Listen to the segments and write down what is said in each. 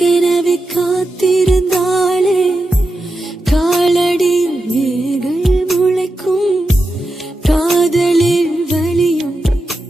எனக்கெனவே காத்திருந்தாளே. காலடியில் வேர்கள் முளைக்கும். காதலில் வலியும்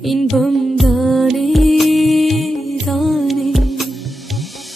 இன்பம் தானே தானே.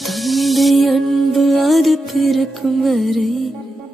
தந்தை அன்பு அது பிறக்கும் வரை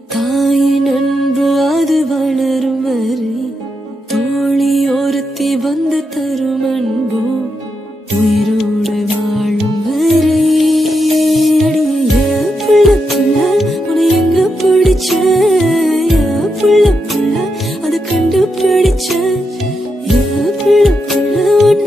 தாயின் அன்பு அது வளரும் வரை. தோழி ஒருத்தி வந்து தரும் அன்போ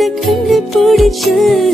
கண்டுபிடிச்ச புள்ள புள்ள உன்னை கண்டுபிடிச்ச